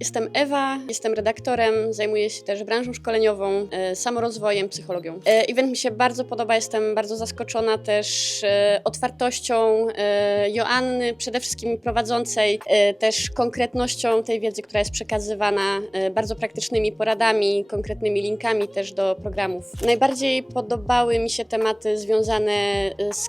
Jestem Ewa, jestem redaktorem, zajmuję się też branżą szkoleniową, e, samorozwojem, psychologią. E, Event mi się bardzo podoba, jestem bardzo zaskoczona też e, otwartością e, Joanny, przede wszystkim prowadzącej, e, też konkretnością tej wiedzy, która jest przekazywana, e, bardzo praktycznymi poradami, konkretnymi linkami też do programów. Najbardziej podobały mi się tematy związane e, z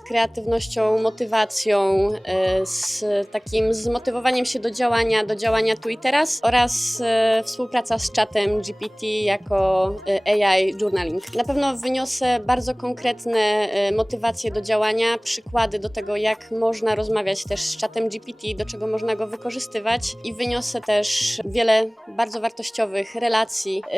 kreatywnością, motywacją, e, z takim zmotywowaniem się do działania, do działania tu i teraz oraz e, współpraca z czatem GPT jako e, AI journaling. Na pewno wyniosę bardzo konkretne e, motywacje do działania, przykłady do tego, jak można rozmawiać też z czatem GPT, do czego można go wykorzystywać i wyniosę też wiele bardzo wartościowych relacji,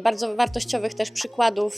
bardzo wartościowych też przykładów,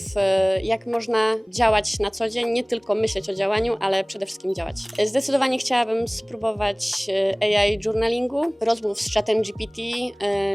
jak można działać na co dzień, nie tylko myśleć o działaniu, ale przede wszystkim działać. Zdecydowanie chciałabym spróbować AI journalingu, rozmów z czatem GPT,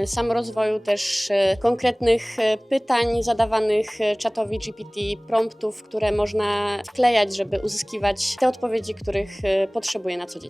samorozwoju też e, konkretnych e, pytań zadawanych e, czatowi GPT, promptów, które można wklejać, żeby uzyskiwać te odpowiedzi, których e, potrzebuję na co dzień.